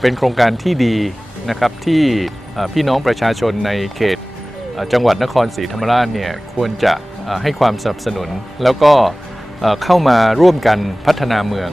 เป็นโครงการที่ดีนะครับที่เอ่อพี่น้องประชาชนในเขตเอ่อจังหวัดนครศรีธรรมราชเนี่ยควรจะเอ่อให้ความสนับสนุน แล้วก็เอ่อเข้ามาร่วมกันพัฒนาเมือง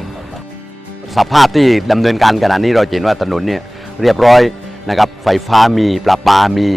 สภาพที่ดำเนินการขณะนี้เราจะเห็นว่าถนนเนี่ยเรียบร้อยนะครับไฟฟ้ามีประปามี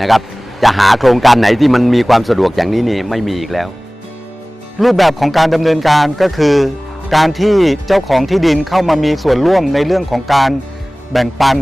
นะครับจะหาโครงการไหนที่มันมีความสะดวกอย่างนี้นี่ไม่มีอีกแล้ว รูปแบบของการดำเนินการก็คือ การที่เจ้าของที่ดินเข้ามามีส่วนร่วมในเรื่องของการ แบ่งปัน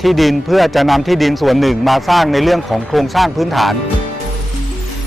ที่ดินเพื่อจะนำที่ดินส่วนหนึ่งมาสร้างในเรื่องของโครงสร้างพื้นฐาน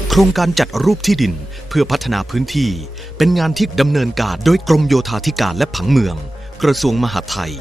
โครงการจัดรูปที่ดินเพื่อพัฒนาพื้นที่ เป็นงานที่ดำเนินการโดยกรมโยธาธิการและผังเมือง กระทรวงมหาดไทย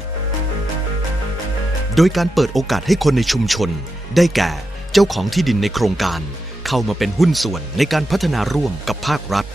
โดยการเปิดโอกาสให้คนในชุมชน ได้แก่เจ้าของที่ดินในโครงการ เข้ามาเป็นหุ้นส่วนในการพัฒนาร่วมกับภาครัฐ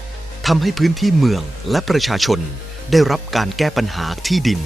ทำให้พื้นที่เมืองและประชาชน ได้รับการแก้ปัญหาที่ดิน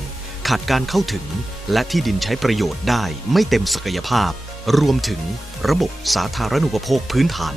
ขาดการเข้าถึง และที่ดินใช้ประโยชน์ได้ไม่เต็มศักยภาพ รวมถึงระบบสาธารณูปโภคพื้นฐาน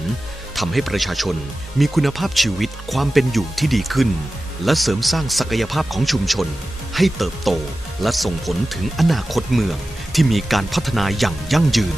ทำให้ประชาชนมีคุณภาพชีวิตความเป็นอยู่ที่ดีขึ้น และเสริมสร้างศักยภาพของชุมชน ให้เติบโตและส่งผลถึงอนาคตเมืองที่มีการพัฒนาอย่างยั่งยืน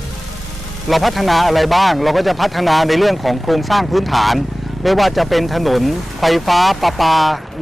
เราพัฒนาอะไรบ้าง เราก็จะพัฒนาในเรื่องของโครงสร้างพื้นฐาน ไม่ว่าจะเป็นถนนไฟฟ้าประปา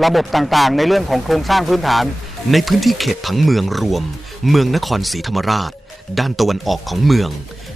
ระบบต่างๆ ในเรื่องของโครงสร้างพื้นฐาน ในพื้นที่เขตผังเมืองรวม เมืองนครศรีธรรมราช ด้านตะวันออกของเมือง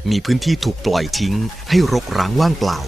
มีพื้นที่ถูกปล่อยทิ้ง ให้รกร้างว่างเปล่า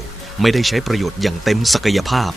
ไม่ได้ใช้ประโยชน์อย่างเต็มศักยภาพ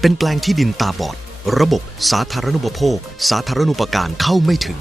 เป็นแปลงที่ดินตาบอด ระบบสาธารณูปโภค สาธารณูปการเข้าไม่ถึง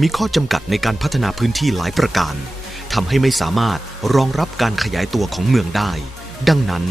มีข้อจำกัดในการพัฒนาพื้นที่หลายประการทำให้ไม่สามารถรองรับการขยายตัวของเมืองได้ ดังนั้น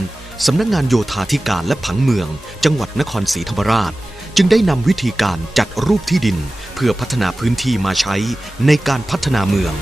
สำนักงานโยธาธิการและผังเมือง จังหวัดนครศรีธรรมราช จึงได้นำวิธีการจัดรูปที่ดิน เพื่อพัฒนาพื้นที่มาใช้ในการพัฒนาเมือง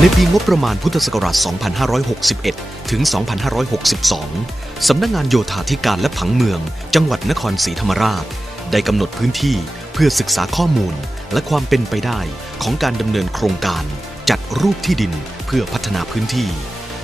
ในปีงบประมาณพุทธศักราช 2561 ถึง 2562 สำนักงานโยธาธิการและผังเมือง จังหวัดนครศรีธรรมราช ได้กำหนดพื้นที่เพื่อศึกษาข้อมูลและความเป็นไปได้ของการดำเนินโครงการ จัดรูปที่ดินเพื่อพัฒนาพื้นที่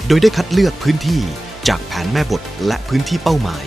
โดยได้คัดเลือกพื้นที่ จากแผนแม่บทและพื้นที่เป้าหมาย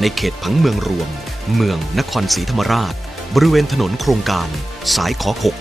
ในเขตผังเมืองรวม เมืองนครศรีธรรมราช บริเวณถนนโครงการ สายขอหก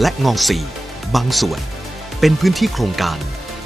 และงองสี่บางส่วน เป็นพื้นที่โครงการ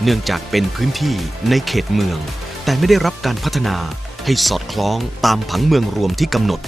เนื่องจากเป็นพื้นที่ในเขตเมือง แต่ไม่ได้รับการพัฒนาให้สอดคล้องตามผังเมืองรวมที่กำหนด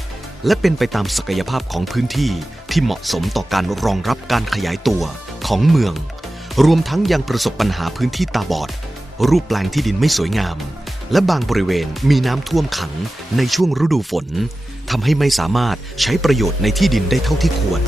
และเป็นไปตามศักยภาพของพื้นที่ที่เหมาะสมต่อการรองรับการขยายตัวของเมือง รวมทั้งยังประสบปัญหาพื้นที่ตาบอด รูปแปลงที่ดินไม่สวยงาม และบางบริเวณมีน้ำท่วมขังในช่วงฤดูฝนทำให้ไม่สามารถใช้ประโยชน์ในที่ดินได้เท่าที่ควร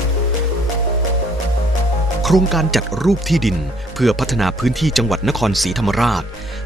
โครงการจัดรูปที่ดินเพื่อพัฒนาพื้นที่จังหวัดนครศรีธรรมราช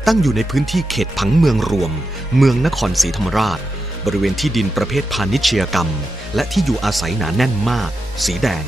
ตั้งอยู่ในพื้นที่เขตผังเมืองรวม เมืองนครศรีธรรมราช บริเวณที่ดินประเภทพาณิชยกรรม และที่อยู่อาศัยหนาแน่นมาก สีแดง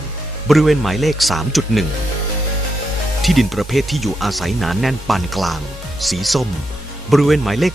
บริเวณหมายเลข 3.1 ที่ดินประเภทที่อยู่อาศัยหนาแน่นปานกลาง สีส้ม บริเวณหมายเลข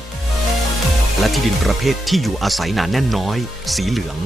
2.4 และที่ดินประเภทที่อยู่อาศัยหนาแน่นน้อย สีเหลือง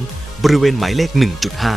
บริเวณหมายเลข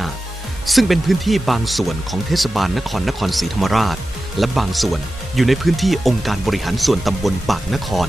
1.5 ซึ่งเป็นพื้นที่บางส่วนของเทศบาลนครนครศรีธรรมราช และบางส่วนอยู่ในพื้นที่องค์การบริหารส่วนตำบลปากนคร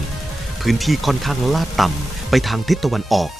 พื้นที่ค่อนข้างลาดต่ำไปทางทิศตะวันออก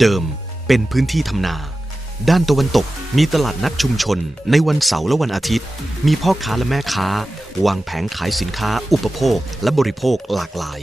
เดิมเป็นพื้นที่ทำนา ด้านตะวันตกมีตลาดนัดชุมชน ในวันเสาร์และวันอาทิตย์ มีพ่อค้าและแม่ค้า วางแผงขายสินค้า อุปโภค และบริโภคหลากหลาย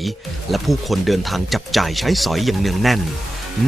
และผู้คนเดินทางจับจ่ายใช้สอยอย่างเนืองแน่น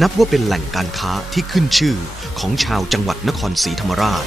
นับว่าเป็นแหล่งการค้าที่ขึ้นชื่อของชาวจังหวัดนครศรีธรรมราช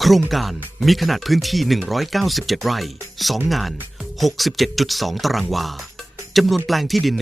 โครงการมีขนาดพื้นที่ 197 ไร่ 2 งาน 67.2 ตารางวา จำนวนแปลงที่ดิน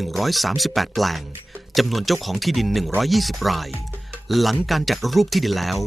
138 แปลงจำนวนเจ้าของที่ดิน 120 ราย หลังการจัดรูปที่ดินแล้ว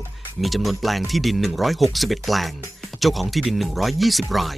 มีจำนวนแปลงที่ดิน 161 แปลง เจ้าของที่ดิน 120 ราย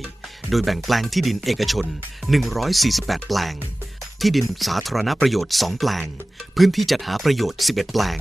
โดยแบ่งแปลงที่ดินเอกชน 148 แปลง ที่ดินสาธารณประโยชน์ 2 แปลง พื้นที่จัดหาประโยชน์ 11 แปลง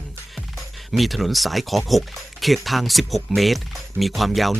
มีถนนสายขอ6เขตทาง 16 เมตร มีความยาว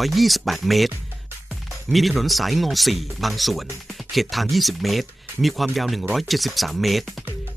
1,428 เมตร มีถนนสายงอ4บางส่วน เขตทาง 20 เมตร มีความยาว 173 เมตร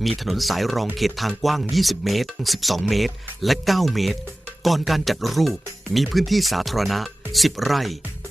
มีถนนสายรองเขตทางกว้าง 20 เมตร 12 เมตร และ 9 เมตร ก่อนการจัดรูปมีพื้นที่สาธารณะ 10 ไร่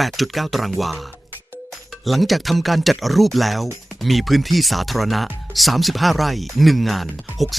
8.9 ตารางวา หลังจากทำการจัดรูปแล้ว มีพื้นที่สาธารณะ 35 ไร่ 1 งาน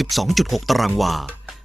62.6 ตารางวา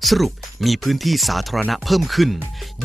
สรุปมีพื้นที่สาธารณะเพิ่มขึ้น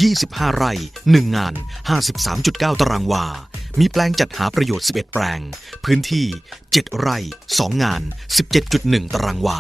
25 ไร่ 1 งาน 53.9 ตารางวา มีแปลงจัดหาประโยชน์ 11 แปลง พื้นที่ 7 ไร่ 2 งาน 17.1 ตารางวา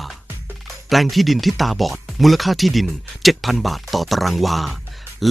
แปลงที่ดินที่ตาบอด มูลค่าที่ดิน 7,000 บาทต่อตารางวา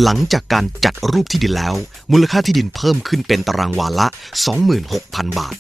หลังจากการจัดรูปที่ดินแล้ว มูลค่าที่ดินเพิ่มขึ้นเป็นตารางวาละ 26,000 บาท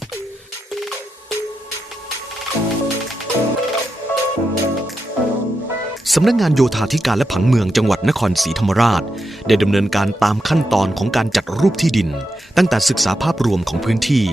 สำนักงงานโยธาธิการและผังเมืองจังหวัดนครศรีธรรมราช ได้ดำเนินการตามขั้นตอนของการจัดรูปที่ดิน ตั้งแต่ศึกษาภาพรวมของพื้นที่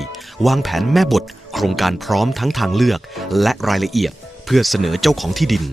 วางแผนแม่บท โครงการพร้อมทั้งทางเลือก และรายละเอียด เพื่อเสนอเจ้าของที่ดิน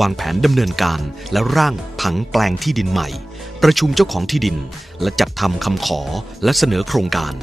วางแผนดำเนินการและร่างผังแปลงที่ดินใหม่ ประชุมเจ้าของที่ดิน และจัดทำคำขอและเสนอโครงการ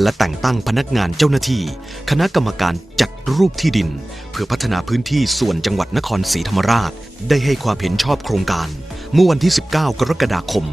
และแต่งตั้งพนักงานเจ้าหน้าที่ คณะกรรมการจัดรูปที่ดิน เพื่อพัฒนาพื้นที่ส่วนจังหวัดนครศรีธรรมราช ได้ให้ความเห็นชอบโครงการ เมื่อวันที่ 19 กรกฎาคม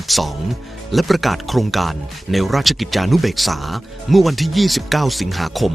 2562 และประกาศโครงการในราชกิจจานุเบกษา เมื่อวันที่ 29 สิงหาคม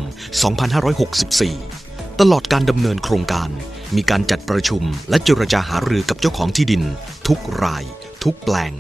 2564 ตลอดการดำเนินโครงการ มีการจัดประชุมและเจรจาหารือกับเจ้าของที่ดิน ทุกราย ทุกแปลง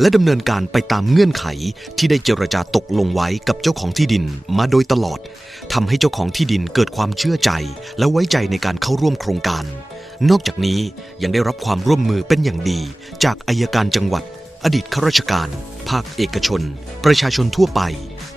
และดำเนินการไปตามเงื่อนไขที่ได้เจรจาตกลงไว้กับเจ้าของที่ดินมาโดยตลอดทำให้เจ้าของที่ดินเกิดความเชื่อใจ และไว้ใจในการเข้าร่วมโครงการ นอกจากนี้ยังได้รับความร่วมมือเป็นอย่างดี จากอายการจังหวัด อดีตข้าราชการ ภาคเอกชน ประชาชนทั่วไป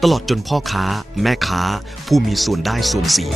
ตลอดจนพ่อค้า แม่ค้า ผู้มีส่วนได้ส่วนเสีย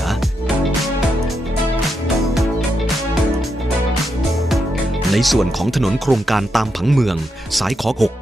ในส่วนของถนนโครงการตามผังเมือง สายขอหก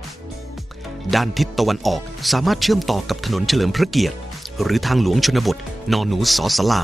ด้านทิศตะวันออกสามารถเชื่อมต่อกับถนนเฉลิมพระเกียรติ หรือทางหลวงชนบทนหนูสอสลา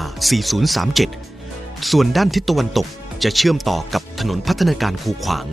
4037 ส่วนด้านทิศตะวันตกจะเชื่อมต่อกับถนนพัฒนาการคูขวาง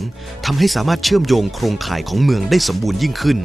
ทำให้สามารถเชื่อมโยงโครงข่ายของเมืองได้สมบูรณ์ยิ่งขึ้น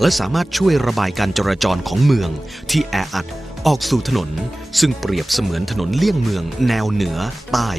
และสามารถช่วยระบายการจราจรของเมือง ที่แออัดออกสู่ถนน ซึ่งเปรียบเสมือนถนนเลี่ยงเมือง แนวเหนือใต้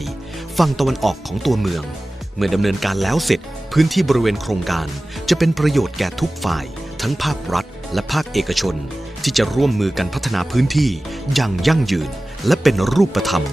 ฝั่งตะวันออกของตัวเมือง เมื่อดำเนินการแล้วเสร็จ พื้นที่บริเวณโครงการ จะเป็นประโยชน์แก่ทุกฝ่าย ทั้งภาครัฐ และภาคเอกชน ที่จะร่วมมือกันพัฒนาพื้นที่อย่างยั่งยืน และเป็นรูปธรรม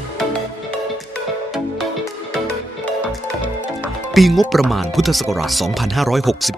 ปีงบประมาณพุทธศักราช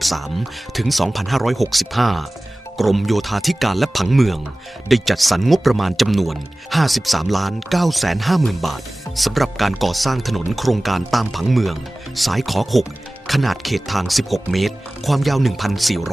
2563 ถึง 2565 กรมโยธาธิการและผังเมือง ได้จัดสรรงบประมาณจำนวน 53 ล้าน9แสน5หมื่นบาทสำหรับการก่อสร้างถนนโครงการตามผังเมือง สายขอ 6 ขนาดเขตทาง 16 เมตร ความยาว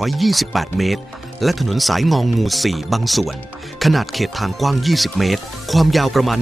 1,428 เมตร และถนนสายงองงู 4 บางส่วน ขนาดเขตทางกว้าง 20 เมตร ความยาวประมาณ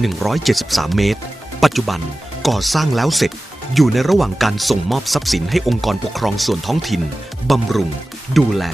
173 เมตร ปัจจุบันก่อสร้างแล้วเสร็จ อยู่ในระหว่างการส่งมอบทรัพย์สินให้องค์กรปกครองส่วนท้องถิ่น บำรุง ดูแล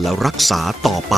และรักษาต่อไป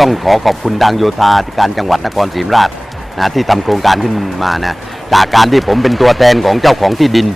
ต้องขอขอบคุณทางโยธาธิการจังหวัดนครศรีธรรมราชนะที่ทำโครงการขึ้นมานะจากการที่ผมเป็นตัวแทนของเจ้าของที่ดิน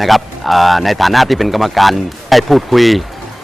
นะครับในฐานะที่เป็นกรรมการได้พูดคุย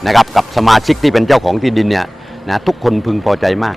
นะครับกับสมาชิกที่เป็นเจ้าของที่ดินเนี่ยนะทุกคนพึงพอใจมาก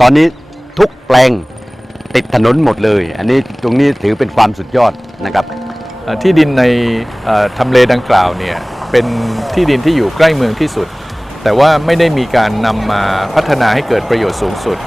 ตอนนี้ทุกแปลง ติดถนนหมดเลย อันนี้ตรงนี้ถือเป็นความสุดยอดนะครับที่ดินในทำเลดังกล่าวเนี่ยเป็นที่ดินที่อยู่ใกล้เมืองที่สุด แต่ว่าไม่ได้มีการนำมาพัฒนาให้เกิดประโยชน์สูงสุด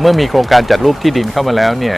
เมื่อมีโครงการจัดรูปที่ดินเข้ามาแล้วเนี่ย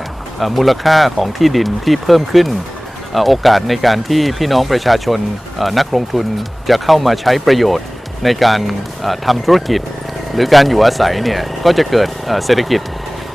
มูลค่าของที่ดินที่เพิ่มขึ้นโอกาสในการที่พี่น้องประชาชนนักลงทุนจะเข้ามาใช้ประโยชน์ในการทำธุรกิจ หรือการอยู่อาศัยเนี่ยก็จะเกิดเศรษฐกิจ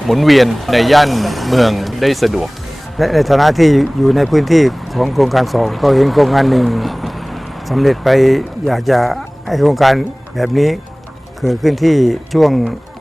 หมุนเวียนในย่านเมืองได้สะดวก และในฐานะที่อยู่ในพื้นที่ของโครงการสองก็เห็นโครงการหนึ่งสำเร็จไปอยากจะให้โครงการแบบนี้เกิดขึ้นที่ช่วง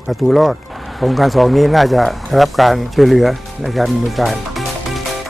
ประตูรอดโครงการสองนี้น่าจะได้รับการช่วยเหลือในการดำเนินการ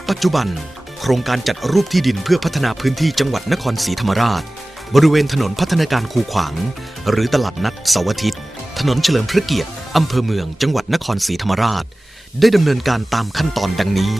ปัจจุบัน โครงการจัดรูปที่ดินเพื่อพัฒนาพื้นที่จังหวัดนครศรีธรรมราช บริเวณถนนพัฒนาการคูขวาง หรือตลาดนัดเสาร์อาทิตย์ ถนนเฉลิมพระเกียรติ อำเภอเมืองจังหวัดนครศรีธรรมราช ได้ดำเนินการตามขั้นตอนดังนี้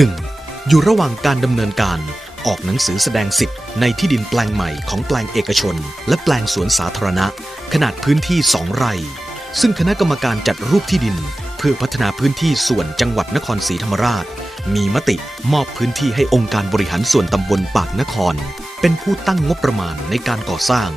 1. อยู่ระหว่างการดำเนินการออกหนังสือแสดงสิทธิ์ในที่ดินแปลงใหม่ของแปลงเอกชน และแปลงสวนสาธารณะ ขนาดพื้นที่ 2 ไร่ ซึ่งคณะกรรมการจัดรูปที่ดิน เพื่อพัฒนาพื้นที่ส่วนจังหวัดนครศรีธรรมราช มีมติมอบพื้นที่ให้องค์การบริหารส่วนตำบลปากนคร เป็นผู้ตั้งงบประมาณในการก่อสร้าง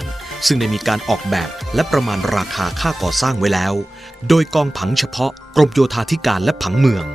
ซึ่งได้มีการออกแบบและประมาณราคาค่าก่อสร้างไว้แล้ว โดยกองผังเฉพาะกรมโยธาธิการและผังเมือง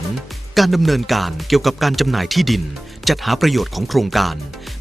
2. การดำเนินการเกี่ยวกับการจำหน่ายที่ดิน จัดหาประโยชน์ของโครงการ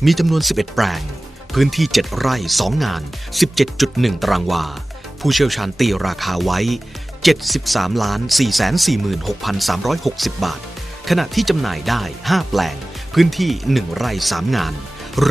มีจำนวน 11 แปลง พื้นที่ 7 ไร่ 2 งาน 17.1 ตารางวา ผู้เชี่ยวชาญตีราคาไว้ 73 446,360 บาท ขณะที่จำหน่ายได้ 5 แปลง พื้นที่ 1 ไร่3 งาน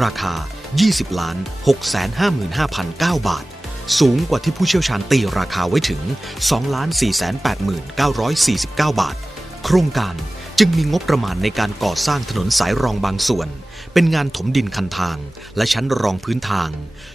ราคา 20ล้าน655,009 บาท สูงกว่าที่ผู้เชี่ยวชาญตีราคาไว้ถึง 2 4 8 9 4 9 บาท โครงการจึงมีงบประมาณในการก่อสร้างถนนสายรองบางส่วน เป็นงานถมดินคันทาง และชั้นรองพื้นทาง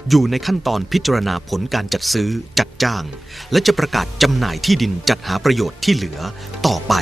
อยู่ในขั้นตอนพิจารณาผลการจัดซื้อ จัดจ้าง และจะประกาศจำหน่ายที่ดินจัดหาประโยชน์ที่เหลือต่อไป